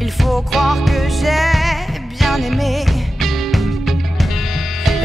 Il faut croire que j'ai bien aimé.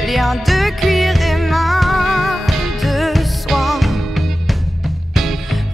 Lien de cuir et main de soie.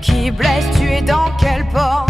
Qui blesse, tu es dans quel port?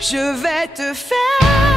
Je vais te faire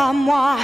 sera moi.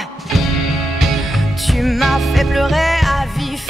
Tu m'as fait pleurer à vif.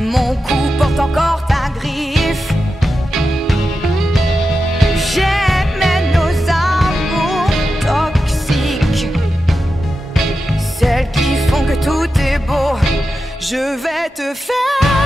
Mon cou porte encore ta griffe. J'aimais nos amours toxiques. Celles qui font que tout est beau. Je vais te faire